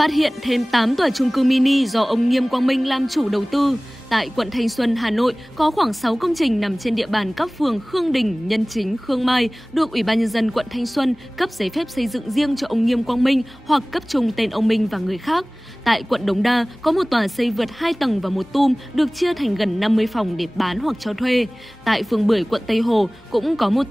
Phát hiện thêm 8 tòa chung cư mini do ông Nghiêm Quang Minh làm chủ đầu tư. Tại quận Thanh Xuân, Hà Nội có khoảng 6 công trình nằm trên địa bàn các phường Khương Đình, Nhân Chính, Khương Mai được Ủy ban nhân dân quận Thanh Xuân cấp giấy phép xây dựng riêng cho ông Nghiêm Quang Minh hoặc cấp chung tên ông Minh và người khác. Tại quận Đống Đa có một tòa xây vượt 2 tầng và một tum được chia thành gần 50 phòng để bán hoặc cho thuê. Tại phường Bưởi, quận Tây Hồ cũng có một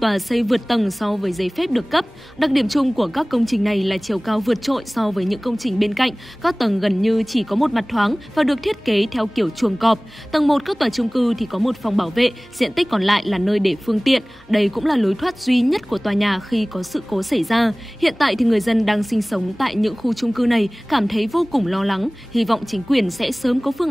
tòa xây vượt tầng so với giấy phép được cấp. Đặc điểm chung của các công trình này là chiều cao vượt trội so với những công trình bên cạnh. Các tầng gần như chỉ có một mặt thoáng và được thiết kế theo kiểu chuồng cọp. Tầng 1 các tòa chung cư thì có một phòng bảo vệ, diện tích còn lại là nơi để phương tiện. Đây cũng là lối thoát duy nhất của tòa nhà khi có sự cố xảy ra. Hiện tại thì người dân đang sinh sống tại những khu chung cư này cảm thấy vô cùng lo lắng, hy vọng chính quyền sẽ sớm có phương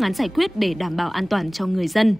án giải quyết để đảm bảo an toàn cho người dân.